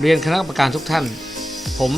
เรียนคณะกรรมการทุกท่าน ผม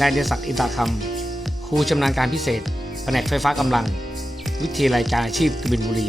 นายเรียนศักดิ์อินตาคำครูชำนาญการพิเศษแผนกไฟฟ้ากำลัง วิทยาลัยการอาชีพกบินบุรี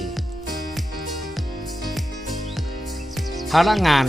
ภาระงาน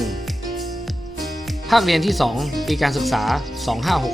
ภาคเรียนที่ 2 ปีการศึกษา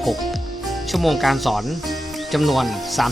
2566 ชั่วโมงการสอนจำนวน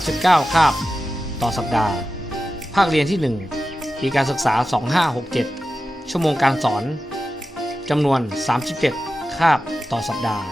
39 คาบ ต่อสัปดาห์ ภาคเรียนที่ 1 ปีการศึกษา 2567 ชั่วโมงการสอนจำนวน 37 คาบต่อสัปดาห์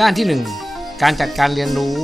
ด้านที่ 1 การจัดการเรียนรู้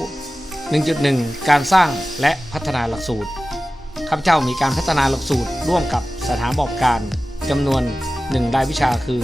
1.1 การสร้างและพัฒนาหลักสูตรข้าพเจ้ามีการพัฒนาหลักสูตรร่วมกับสถานประกอบการจำนวน 1 รายวิชาคือ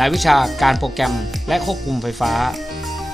รายวิชาการโปรแกรมและควบคุมไฟฟ้า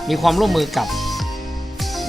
มีความร่วมมือกับ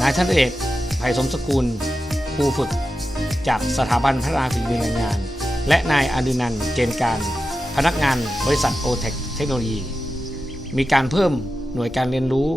นายท่านเอกไผ่สมสกุลครูฝึก จากสถาบันพัฒนาฝีมือแรงงาน และนายอดุนันท์เจนการ พนักงานบริษัทโอเทคเทคโนโลยี มีการเพิ่มหน่วยการเรียนรู้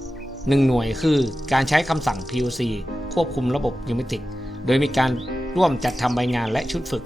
1 หน่วยคือการใช้คำสั่ง POC ควบคุมระบบยูมิติก โดยมีการร่วมจัดทำใบงานและชุดฝึก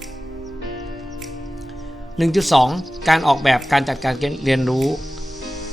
1.2 การออกแบบการจัดการเรียนรู้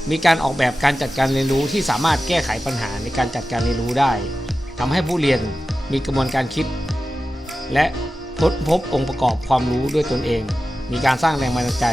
มีการออกแบบการจัดการเรียนรู้ที่สามารถแก้ไขปัญหาในการจัดการเรียนรู้ได้ทำให้ผู้เรียนมีกระบวนการคิด และพบพบองค์ประกอบความรู้ด้วยตนเอง มีการสร้างแรงบันดาลใจ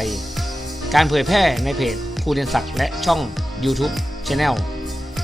การเผยแพร่ในเพจครูเรียนศักดิ์และช่อง YouTube Channel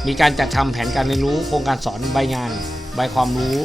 มีการจัดทำแผนการเรียนรู้โครงการสอนใบงาน ใบความรู้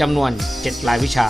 จำนวน 7 รายวิชา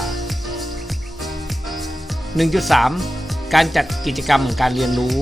1.3 การจัดกิจกรรมการเรียนรู้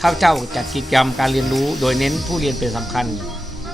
ข้าพเจ้าจัดกิจกรรมการเรียนรู้ โดยเน้นผู้เรียนเป็นสำคัญ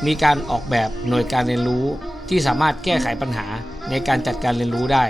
มีการออกแบบหน่วยการเรียนรู้ที่สามารถแก้ไขปัญหาในการจัดการเรียนรู้ได้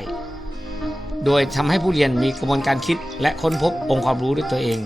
โดยทำให้ผู้เรียนมีกระบวนการคิดและค้นพบองค์ความรู้ด้วยตัวเอง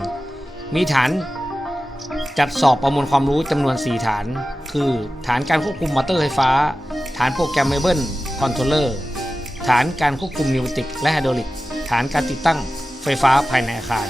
มีฐานจัดสอบประมวลความรู้จำนวน 4 ฐาน คือฐานการควบคุมมอเตอร์ไฟฟ้า ฐานโปรแกรมเมเบิลคอนโทรลเลอร์ ฐานการควบคุมนิวติกและไฮดรอลิก ฐานการติดตั้งไฟฟ้าภายในอาคาร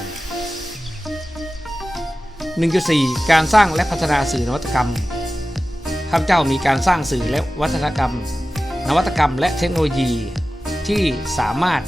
1.4 การสร้างและพัฒนาสื่อนวัตกรรม ข้าพเจ้ามีการสร้างสื่อและวัฒนกรรม นวัตกรรมและเทคโนโลยีที่สามารถ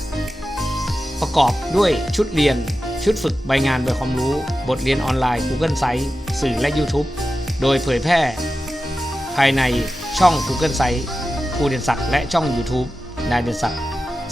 ประกอบด้วยชุดเรียน ชุดฝึกใบงานใบความรู้ บทเรียนออนไลน์ Google Site สื่อและ YouTube โดยเผยแพร่ ภายในช่อง Google Site ครูเดียนศักดิ์และช่อง YouTube นายเดียนศักดิ์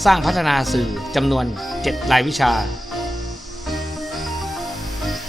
สร้างพัฒนาสื่อจำนวน 7 รายวิชา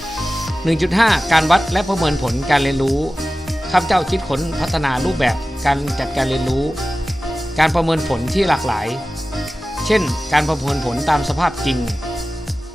1.5 การวัดและประเมินผลการเรียนรู้ข้าพเจ้าคิดค้นพัฒนารูปแบบการจัดการเรียนรู้ การประเมินผลที่หลากหลาย ช่น การประเมินผลตามสภาพจริง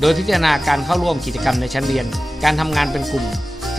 โดยพิจารณาการเข้าร่วมกิจกรรมในชั้นเรียน การทำงานเป็นกลุ่ม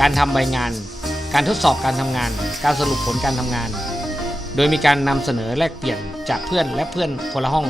การทำใบงาน การทดสอบการทำงาน การสรุปผลการทำงาน โดยมีการนำเสนอแลกเปลี่ยนจากเพื่อนและเพื่อนคนละห้อง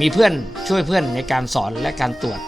มีเพื่อนช่วยเพื่อนในการสอนและการตรวจ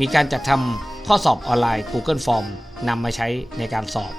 มีการจัดทำข้อสอบออนไลน์ Google Form นำมาใช้ในการสอบ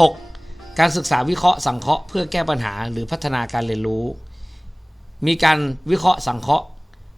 1.6 การศึกษาวิเคราะห์สังเคราะห์เพื่อแก้ปัญหาหรือพัฒนาการเรียนรู้ มีการวิเคราะห์สังเคราะห์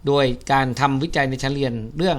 โดยการทำวิจัยในชั้นเรียนเรื่อง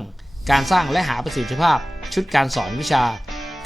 การสร้างและหาประสิทธิภาพ ชุดการสอนวิชา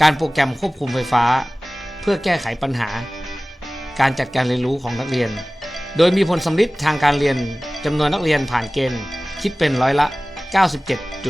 การโปรแกรมควบคุมไฟฟ้า เพื่อแก้ไขปัญหา การจัดการเรียนรู้ของนักเรียน โดยมีผลสำลิดทางการเรียนจำนวนนักเรียนผ่านเกณฑ์ คิดเป็นร้อยละ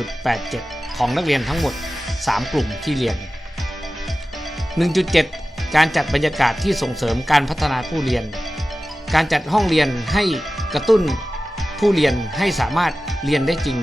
97.87 ของนักเรียนทั้งหมด 3 กลุ่มที่เรียน 1.7 การจัดบรรยากาศที่ส่งเสริมการพัฒนาผู้เรียน การจัดห้องเรียนให้ กระตุ้นผู้เรียนให้สามารถเรียนได้จริง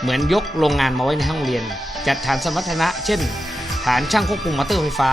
เหมือนยกโรงงานมาไว้ในห้องเรียน จัดฐานสมรรถนะ เช่น ฐานช่างควบคุมมอเตอร์ไฟฟ้า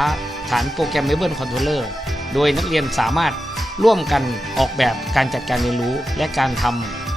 ฐานโปรแกรมเมเบิลคอนโทรลเลอร์โดยนักเรียนสามารถร่วมกันออกแบบการจัดการเรียนรู้และการท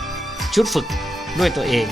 ำชุดฝึกด้วยตัวเอง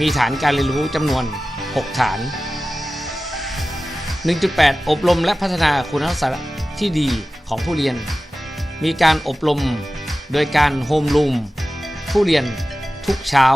มีฐานการเรียนรู้จำนวน 6 ฐาน 1.8 อบรมและพัฒนาคุณลักษณะที่ดีของผู้เรียน มีการอบรม โดยการโฮมรูมผู้เรียนทุกเช้า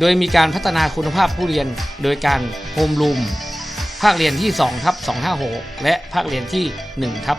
โดยมีการพัฒนาคุณภาพผู้เรียนโดยการโฮมรูมภาคเรียนที่2ทับ256 และภาคเรียนที่1ทับ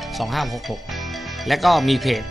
2566 และก็มีเพจ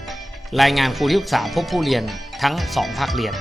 รายงานครูที่ปรึกษาพบผู้เรียนทั้ง 2 ภาคเรียน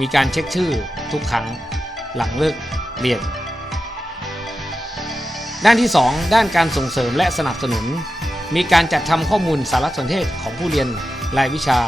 มีการเช็คชื่อทุกครั้งหลังเลิกเรียน ด้านที่ 2 ด้านการส่งเสริมและสนับสนุน มีการจัดทำข้อมูลสารสนเทศของผู้เรียนรายวิชา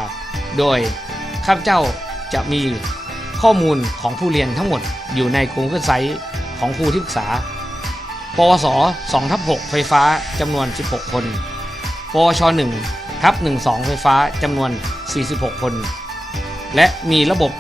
โดยข้าพเจ้าจะมีข้อมูลของผู้เรียนทั้งหมดอยู่ใน Google Site ของครูที่ปรึกษา ปวส2ทับ6ไฟฟ้าจำนวน 16 คน ปวช1ทับ12 ไฟฟ้าจำนวน 46 คน และมีระบบ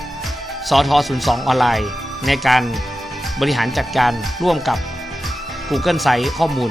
สท02 ออนไลน์ ในการบริหารจัดการร่วมกับ Google Site ข้อมูล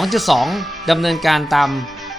2.2 ดำเนินการตาม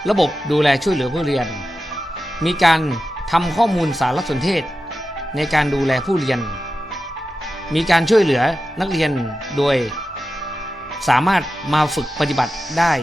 ระบบดูแลช่วยเหลือผู้เรียน มีการทำข้อมูลสารสนเทศ ในการดูแลผู้เรียน มีการช่วยเหลือนักเรียนโดย สามารถมาฝึกปฏิบัติได้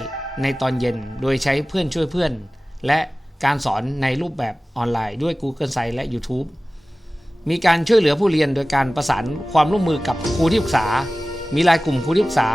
ในตอนเย็นโดยใช้เพื่อนช่วยเพื่อน และการสอนในรูปแบบออนไลน์ด้วย Google Site และ YouTube มีการช่วยเหลือผู้เรียนโดยการประสานความร่วมมือกับครูที่ปรึกษา มีรายกลุ่มครูที่ปรึกษา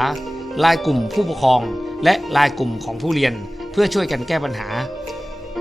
รายกลุ่มผู้ปกครอง และรายกลุ่มของผู้เรียนเพื่อช่วยกันแก้ปัญหา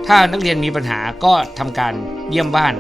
ถ้านักเรียนมีปัญหาก็ทำการเยี่ยมบ้าน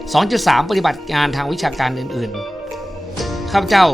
2.3 ปฏิบัติงานทางวิชาการอื่นๆ ข้าพเจ้า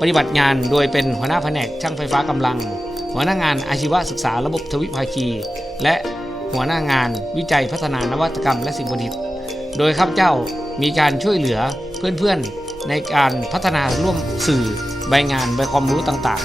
ปฏิบัติงานโดยเป็นหัวหน้าแผนกช่างไฟฟ้ากำลัง หัวหน้างานอาชีวศึกษาระบบทวิภาคี และหัวหน้างานวิจัยพัฒนานวัตกรรมและสิ่งประดิษฐ์ โดยข้าพเจ้ามีการช่วยเหลือเพื่อนๆในการพัฒนาร่วมสื่อ ใบงานใบความรู้ต่าง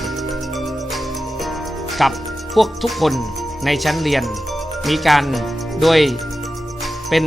ๆ กับพวกทุกคนในชั้นเรียน มีการโดยเป็น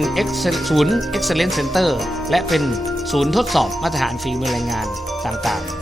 ศูนย์ Excellence Center และเป็นศูนย์ทดสอบมาตรฐานฝีมือแรงงานต่างๆ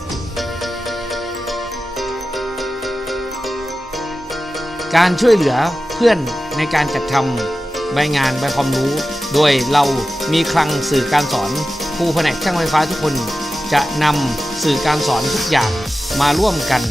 การช่วยเหลือเพื่อนในการจัดทำใบงานใบความรู้ โดยเรามีคลังสื่อการสอนครูแผนกช่างไฟฟ้าทุกคน จะนำสื่อการสอนทุกอย่างมาร่วมกัน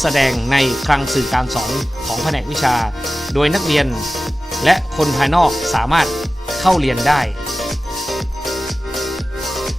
แสดงในคลังสื่อการสอนของแผนกวิชา โดยนักเรียน และคนภายนอกสามารถเข้าเรียนได้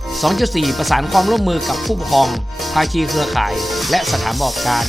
2.4 ประสานความร่วมมือกับผู้ปกครอง ภาคีเครือข่าย และสถานประกอบการ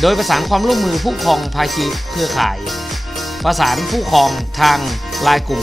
โดยประสานความร่วมมือผู้ปกครองภาคีเครือข่าย ประสานผู้ปกครองทางไลายกลุ่ม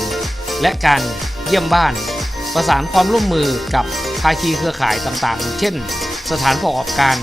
และการเยี่ยมบ้าน ประสานความร่วมมือกับ ภาคีเครือข่ายต่างๆ เช่น สถานประกอบการ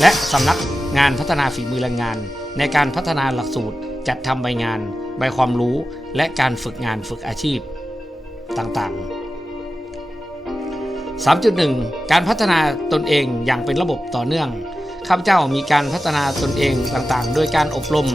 และสำนักงานพัฒนาฝีมือแรงงาน ในการพัฒนาหลักสูตร จัดทำใบงาน ใบความรู้และการฝึกงานฝึกอาชีพต่างๆ3.1 การพัฒนาตนเองอย่างเป็นระบบต่อเนื่อง ข้าพเจ้ามีการพัฒนาตนเองต่างๆ โดยการอบรม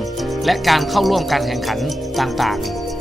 และการเข้าร่วมการแข่งขันต่าง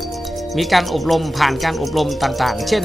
ๆ มีการอบรมผ่านการอบรมต่างๆ เช่น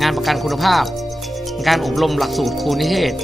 งานประกันคุณภาพ การอบรมหลักสูตรครูนิเทศ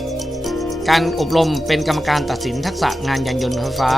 การอบรมเป็นกรรมการตัดสินทักษะงานยานยนต์ไฟฟ้า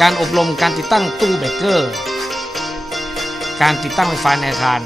การอบรมการติดตั้งตู้เบรกเกอร์ การติดตั้งไฟฟ้าในอาคาร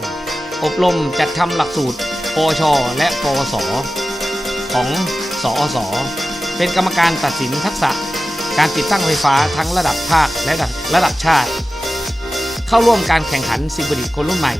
อบรมจัดทำหลักสูตรปชและปวส ของสอสเป็นกรรมการตัดสินทักษะการติดตั้งไฟฟ้าทั้งระดับภาคและระดับชาติ เข้าร่วมการแข่งขันสิ่งประดิษฐ์คนรุ่นใหม่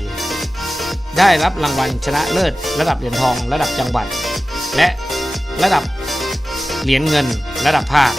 ได้รับรางวัลชนะเลิศ ระดับเหรียญทองระดับจังหวัด และระดับเหรียญเงินระดับภาค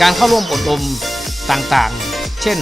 การเข้าร่วมอบรมต่างๆ เช่น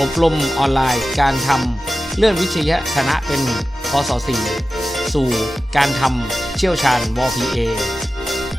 อบรมออนไลน์ การทำเลื่อนวิชยคณะเป็นพศ4สู่การทำเชี่ยวชาญว PA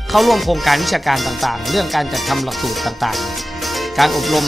เข้าร่วมโครงการวิชาการต่างๆ เรื่องการจัดทำหลักสูตรต่างๆ การอบรม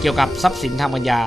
เกี่ยวกับทรัพย์สินทางปัญญา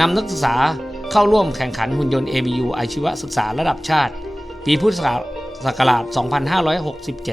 นำนักศึกษา เข้าร่วมแข่งขันหุ่นยนต์ ABU อาชีวศึกษาระดับชาติ ปีพุทธศักราช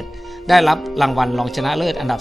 2567 ได้รับรางวัลรองชนะเลิศอันดับ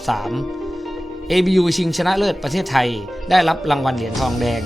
3 ABU ชิงชนะเลิศประเทศไทย ได้รับรางวัลเหรียญทองแดง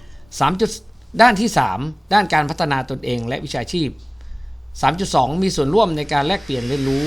3. จุดด้านที่ 3 ด้านการพัฒนาตนเองและวิชาชีพ 3.2 มีส่วนร่วมในการแลกเปลี่ยนเรียนรู้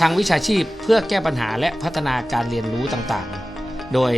ทางวิชาชีพเพื่อแก้ปัญหาและพัฒนาการเรียนรู้ต่างๆ โดย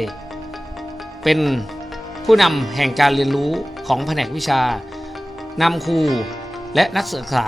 เป็น ผู้นำแห่งการเรียนรู้ของแผนกวิชานำครูและนักศึกษา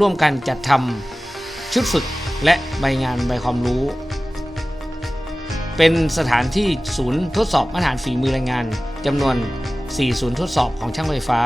ร่วมกันจัดทำชุดฝึกและใบงานใบความรู้ เป็นสถานที่ศูนย์ทดสอบมาตรฐานฝีมือแรงงานจำนวน 4 ศูนย์ทดสอบของช่างไฟฟ้า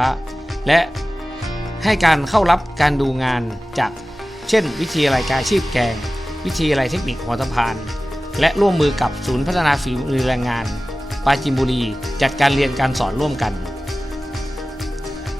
และให้การเข้ารับการดูงานจากเช่น วิทยาลัยการชีพแกง วิทยาลัยเทคนิคหัวตะพาน และร่วมมือกับศูนย์พัฒนาฝีมือแรงงาน ปราจินบุรี จัดการเรียนการสอนร่วมกัน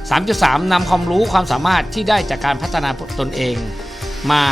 3.3นำความรู้ความสามารถที่ได้จากการพัฒนาตนเอง มา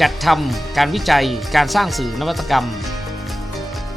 จัดทำการวิจัยการสร้างสื่อนวัตกรรม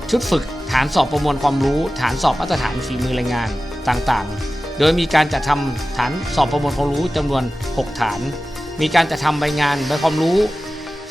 ชุดฝึกฐานสอบประมวลความรู้ ฐานสอบมาตรฐานฝีมือแรงงานต่างๆ โดยมีการจัดทำฐานสอบประมวลความรู้จำนวน 6 ฐาน มีการจัดทำใบงานใบความรู้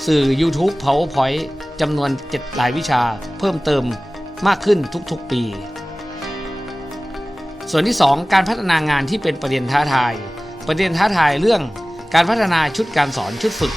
สื่อ YouTube PowerPoint จำนวน7รายวิชา เพิ่มเติม มากขึ้นทุกๆปี ส่วนที่ 2 การพัฒนางานที่เป็นประเด็นท้าทาย ประเด็นท้าทายเรื่องการพัฒนาชุดการสอนชุดฝึก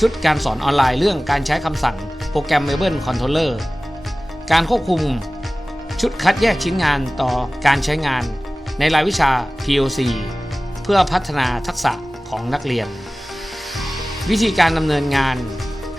ชุดการสอนออนไลน์เรื่องการใช้คำสั่งโปรแกรม Mable Controller การควบคุมชุดคัดแยกชิ้นงานต่อการใช้งานในรายวิชา POC เพื่อพัฒนาทักษะของนักเรียน วิธีการดำเนินงาน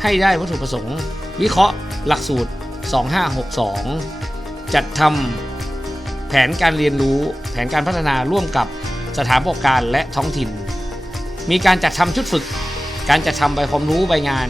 ให้ได้วัตถุประสงค์ วิเคราะห์หลักสูตร 2562 จัดทำแผนการเรียนรู้แผนการพัฒนาร่วมกับสถานประกอบการและท้องถิ่น มีการจัดทำชุดฝึก การจัดทำใบความรู้ใบงาน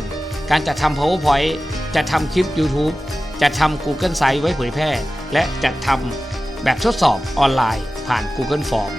การจัดทำ powerpoint จัดทำคลิป YouTube จัดทำ Google Site ไว้เผยแพร่ และจัดทำแบบทดสอบออนไลน์ผ่าน Google Form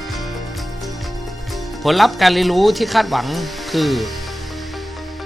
ผลลัพธ์การเรียนรู้ที่คาดหวังคือ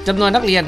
จำนวนนักเรียน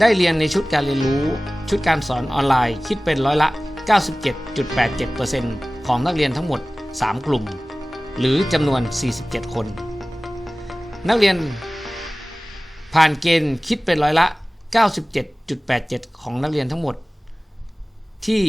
ได้เรียนในชุดการเรียนรู้ ชุดการสอนออนไลน์คิดเป็นร้อยละ 97.87%ของนักเรียนทั้งหมด 3 กลุ่ม หรือจำนวน 47 คน นักเรียนผ่านเกณฑ์คิดเป็นร้อยละ 97.87 ของนักเรียนทั้งหมด ที่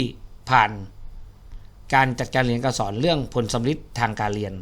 ผ่านการจัดการเรียนการสอนเรื่องผลสำลิดทางการเรียน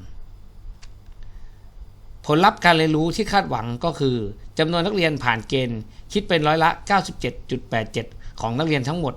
ผลลัพธ์การเรียนรู้ที่คาดหวังก็คือจำนวนนักเรียนผ่านเกณฑ์คิดเป็นร้อยละ 97.87 ของนักเรียนทั้งหมด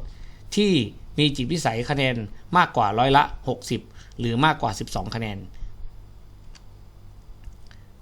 ที่มีจิตวิสัยคะแนนมากกว่าร้อยละ 60 หรือมากกว่า 12 คะแนน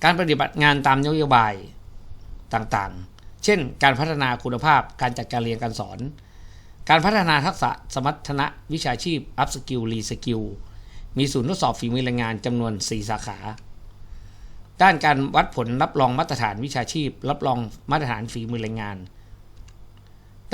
การปฏิบัติงานตามนโยบายต่างๆ เช่น การพัฒนาคุณภาพ การจัดการเรียนการสอน การพัฒนาทักษะสมรรถนะวิชาชีพ อัพสกิล รีสกิล มีศูนย์ทดสอบฝีมือแรงงานจำนวน 4 สาขา ด้านการวัดผลรับรองมาตรฐานวิชาชีพ รับรองมาตรฐานฝีมือแรงงาน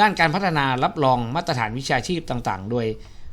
ด้านการพัฒนารับรองมาตรฐานวิชาชีพต่างๆ โดย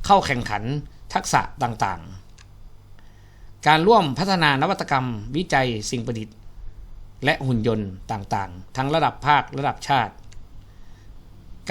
เข้าแข่งขันทักษะต่างๆ การร่วมพัฒนานวัตกรรม วิจัยสิ่งประดิษฐ์ และหุ่นยนต์ต่างๆ ทั้งระดับภาคระดับชาติ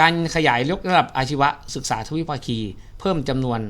การขยายยกระดับอาชีวะศึกษาทวิภาคี เพิ่มจำนวน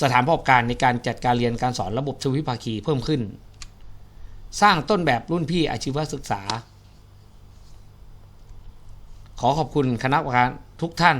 สถานประกอบการในการจัดการเรียนการสอนระบบทวิภาคีเพิ่มขึ้น สร้างต้นแบบรุ่นพี่อาชีวศึกษา ขอขอบคุณคณะกรรมการทุกท่าน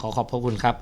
ขอขอบพระคุณครับ